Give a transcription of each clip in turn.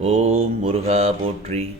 ஓம் முருகா போற்றி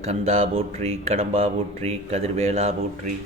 கந்தா போற்றி கடம்பா போற்றி கதிர்வேலா போற்றி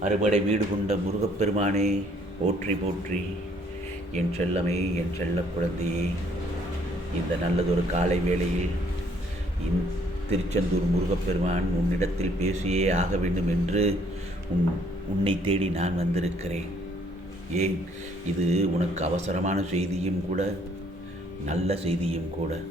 அறுபடை வீடு கொண்ட முருகப்பெருமானே போற்றி போற்றி. என் செல்லமே என் செல்ல குழந்தையே இந்த நல்லதொரு காலை வேளையில் இந் திருச்செந்தூர் முருகப்பெருமான் உன்னிடத்தில் பேசியே ஆக வேண்டும் என்று உன் உன்னை தேடி நான் வந்திருக்கிறேன். ஏன்? இது உனக்கு அவசரமான செய்தியும் கூட நல்ல செய்தியும் கூட.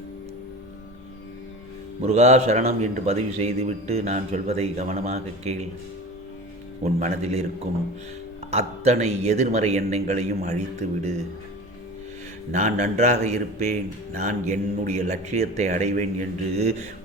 முருகா சரணம் என்று பதிவு செய்துவிட்டு நான் சொல்வதை கவனமாக கேள். உன் மனதில் இருக்கும் அத்தனை எதிர்மறை எண்ணங்களையும் அழித்து விடு நான் நன்றாக இருப்பேன். நான் என்னுடைய லட்சியத்தை அடைவேன் என்று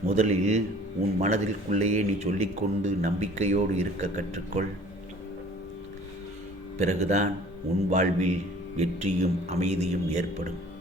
முதலில் உன் மனதிற்குள்ளேயே நீ சொல்லிக்கொண்டு நம்பிக்கையோடு இருக்க கற்றுக்கொள். பிறகுதான் உன் வாழ்வில் வெற்றியும் அமைதியும் ஏற்படும்.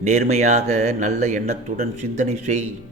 நேர்மையாக நல்ல எண்ணத்துடன் சிந்தனை செய்.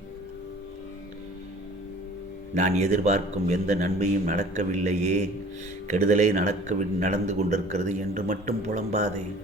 நான் எதிர்பார்க்கும் எந்த நன்மையும் நடக்கவில்லையே. கெடுதலே நடக்க நடந்து கொண்டிருக்கிறது என்று மட்டும் புலம்பாதே.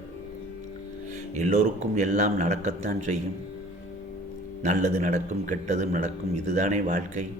எல்லோருக்கும் எல்லாம் நடக்கத்தான் செய்யும். நல்லது நடக்கும் கெட்டதும் நடக்கும் இதுதானே வாழ்க்கை.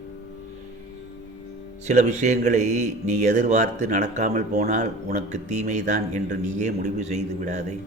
சில விஷயங்களை நீ எதிர்பார்த்து நடக்காமல் போனால் உனக்கு தீமைதான் என்று நீயே முடிவு செய்து விடாதே.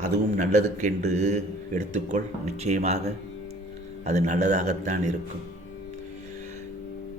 அதுவும் நல்லதுக்கென்று எடுத்துக்கொள். நிச்சயமாக அது நல்லதாகத்தான் இருக்கும்.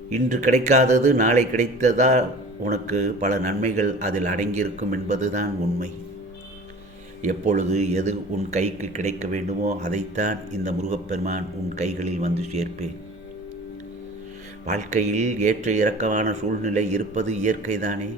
இன்று கிடைக்காதது நாளை கிடைத்ததால் உனக்கு பல நன்மைகள் அதில் அடங்கியிருக்கும் என்பதுதான் உண்மை. எப்பொழுது எது உன் கைக்கு கிடைக்க வேண்டுமோ அதைத்தான் இந்த முருகப்பெருமான் உன் கைகளில் வந்து சேர்ப்பேன். வாழ்க்கையில் ஏற்ற இறக்கமான சூழ்நிலை இருப்பது இயற்கைதானே.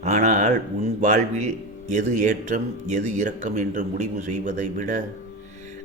ஆனால் உன் வாழ்வில் எது ஏற்றம் எது இரக்கம் என்று முடிவு செய்வதை விட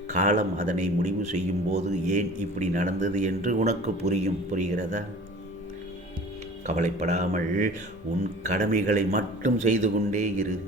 காலம் அதனை முடிவு செய்யும் போது ஏன் இப்படி நடந்தது என்று உனக்கு புரியும் புரிகிறதா? கவலைப்படாமல் உன் கடமைகளை மட்டும் செய்து கொண்டே இரு.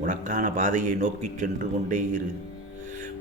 உனக்கான பாதையை நோக்கிச் சென்று கொண்டே இரு.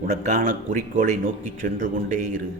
உனக்கான குறிக்கோளை நோக்கிச் சென்று கொண்டே இரு.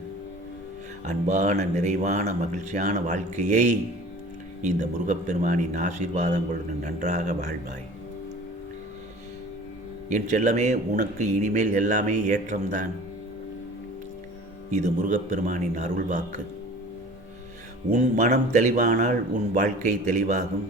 அன்பான நிறைவான மகிழ்ச்சியான வாழ்க்கையை இந்த முருகப்பெருமானின் ஆசீர்வாதங்களுடன் நன்றாக வாழ்வாய். என் செல்லமே உனக்கு இனிமேல் எல்லாமே ஏற்றம்தான். இது முருகப்பெருமானின் அருள் வாக்கு உன் மனம் தெளிவானால் உன் வாழ்க்கை தெளிவாகும்.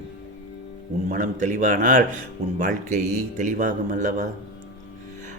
உன் மனம் தெளிவானால் உன் வாழ்க்கை தெளிவாகும் அல்லவா?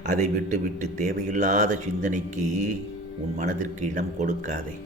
அதை விட்டுவிட்டு தேவையில்லாத சிந்தனைக்கு உன் மனதிற்கு இடம் கொடுக்காதே.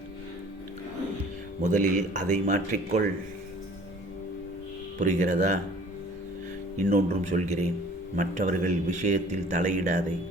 முதலில் அதை மாற்றிக்கொள். புரிகிறதா? இன்னொன்றும் சொல்கிறேன். மற்றவர்கள் விஷயத்தில் தலையிடாதே.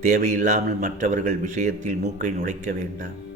தேவையில்லாமல் மற்றவர்கள் விஷயத்தில் மூக்கை நுழைக்க வேண்டாம்.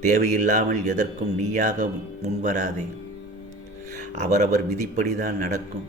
தேவையில்லாமல் எதற்கும் நீயாக முன்வராதே. அவரவர் விதிப்படிதான் நடக்கும்.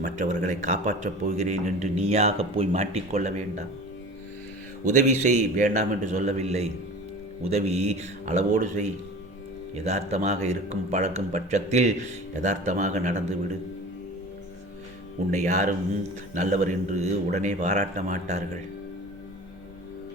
மற்றவர்களை காப்பாற்றப் போகிறேன் என்று நீயாக போய் மாட்டிக்கொள்ள வேண்டாம். உதவி செய் வேண்டாம் என்று சொல்லவில்லை. உதவி அளவோடு செய். யதார்த்தமாக இருக்கும் பழக்கும் பட்சத்தில் யதார்த்தமாக நடந்துவிடு. உன்னை யாரும் நல்லவர் என்று உடனே பாராட்ட மாட்டார்கள்.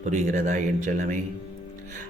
புரிகிறதா என் செல்லமே?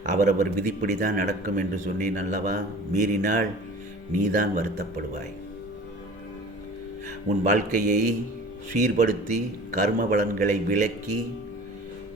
அவரவர் விதிப்படிதான் நடக்கும் என்று சொன்னேன் அல்லவா? மீறினால் நீதான் வருத்தப்படுவாய். உன் வாழ்க்கையை சீர்படுத்தி கர்ம பலன்களை விலக்கி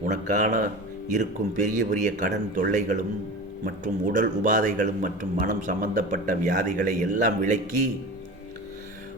உனக்கான இருக்கும் பெரிய பெரிய கடன் தொல்லைகளும் மற்றும் உடல் உபாதைகளும் மற்றும் மனம் சம்பந்தப்பட்ட வியாதிகளை எல்லாம் விலக்கி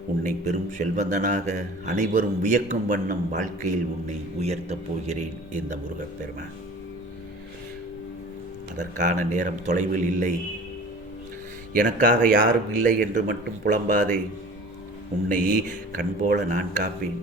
உன்னை பெரும் செல்வந்தனாக அனைவரும் வியக்கும் வண்ணம் வாழ்க்கையில் உன்னை உயர்த்தப் போகிறேன் இந்த முருகப்பெருமான். அதற்கான நேரம் தொலைவில் இல்லை. எனக்காக யாரும் இல்லை என்று மட்டும் புலம்பாதே. உன்னை கண்போல நான் காப்பேன்.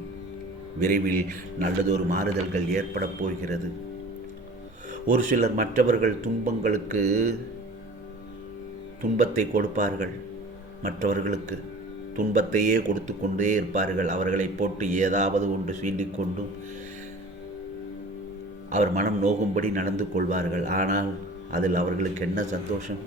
விரைவில் நல்லதொரு மாறுதல்கள் ஏற்படப் போகிறது. ஒரு சிலர் மற்றவர்கள் துன்பங்களுக்கு துன்பத்தை கொடுப்பார்கள் மற்றவர்களுக்கு துன்பத்தையே கொடுத்து கொண்டே இருப்பார்கள். அவர்களை போட்டு ஏதாவது ஒன்று சீண்டிக்கொண்டும் அவர் மனம் நோகும்படி நடந்து கொள்வார்கள். ஆனால் அதில் அவர்களுக்கு என்ன சந்தோஷம்?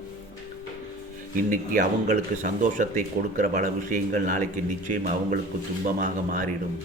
இன்னைக்கு அவங்களுக்கு சந்தோஷத்தை கொடுக்கிற பல விஷயங்கள் நாளைக்கு நிச்சயம் அவங்களுக்கு துன்பமாக மாறிடும்.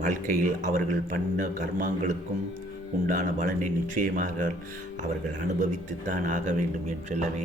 வாழ்க்கையில் அவர்கள் பண்ண கர்மாங்களுக்கும் உண்டான பலனை நிச்சயமாக அவர்கள் அனுபவித்துத்தான் ஆக வேண்டும் என்றெல்லவே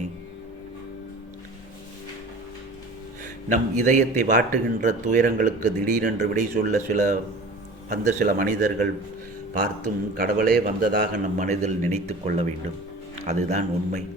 நம் இதயத்தை வாட்டுகின்ற துயரங்களுக்கு திடீரென்று விடை சொல்ல சில வந்த சில மனிதர்கள் பார்த்தும் கடவுளே வந்ததாக நம் மனதில் நினைத்து கொள்ள வேண்டும். அதுதான் உண்மை.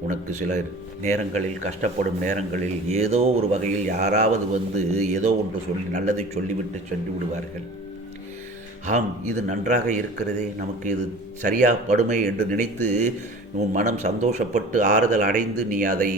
உனக்கு சில நேரங்களில் கஷ்டப்படும் நேரங்களில் ஏதோ ஒரு வகையில் யாராவது வந்து ஏதோ ஒன்று சொல்லி நல்லதை சொல்லிவிட்டு சென்று விடுவார்கள். ஆம் இது நன்றாக இருக்கிறதே. நமக்கு இது சரியாக படுமை என்று நினைத்து உன் மனம் சந்தோஷப்பட்டு ஆறுதல் அடைந்து நீ அதை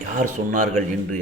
யார் சொன்னார்கள் என்று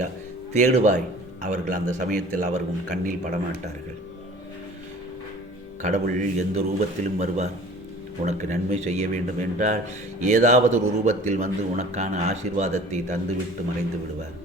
தேடுவாய். அவர்கள் அந்த சமயத்தில் அவர் உன் கண்ணில் படமாட்டார்கள். கடவுள் எந்த ரூபத்திலும் வருவார். உனக்கு நன்மை செய்ய வேண்டும் என்றால் ஏதாவது ஒரு ரூபத்தில் வந்து உனக்கான ஆசீர்வாதத்தை தந்துவிட்டு மறைந்து விடுவார்.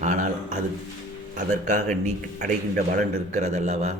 ஆனால் அது அதற்காக நீ அடைகின்ற பலன் இருக்கிறதல்லவா?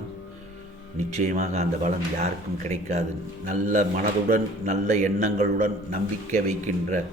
நிச்சயமாக அந்த பலம் யாருக்கும் கிடைக்காது. நல்ல மனதுடன் நல்ல எண்ணங்களுடன் நம்பிக்கை வைக்கின்ற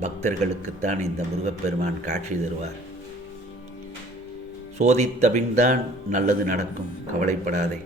பக்தர்களுக்குத்தான் இந்த முருகப்பெருமான் காட்சி தருவார். சோதித்த பின்தான் நல்லது நடக்கும் கவலைப்படாதே.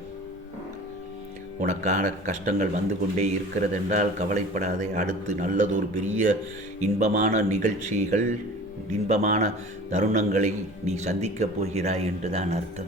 உனக்கான கஷ்டங்கள் வந்து கொண்டே இருக்கிறது என்றால் கவலைப்படாதே. அடுத்து நல்லதொரு பெரிய இன்பமான நிகழ்ச்சிகள் இன்பமான தருணங்களை நீ சந்திக்கப் போகிறாய் என்றுதான் அர்த்தம்.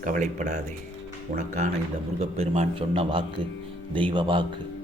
கவலைப்படாதே. உனக்கான இந்த முருகப்பெருமான் சொன்ன வாக்கு தெய்வ வாக்கு.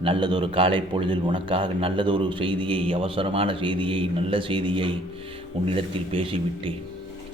நல்லதொரு காலை பொழுதில் உனக்காக நல்லதொரு செய்தியை அவசரமான செய்தியை நல்ல செய்தியை உன்னிடத்தில் பேசிவிட்டேன்.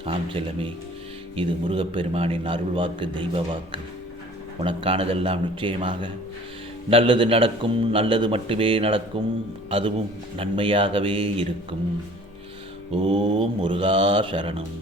ஆம் செல்லமே இது முருகப்பெருமானின் அருள் வாக்கு தெய்வ வாக்கு உனக்கானதெல்லாம் நிச்சயமாக நல்லது நடக்கும் நல்லது மட்டுமே நடக்கும் அதுவும் நன்மையாகவே இருக்கும். ஓம் முருகா சரணம்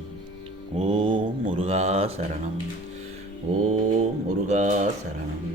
ஓம் முருகா சரணம் ஓம் முருகா சரணம்.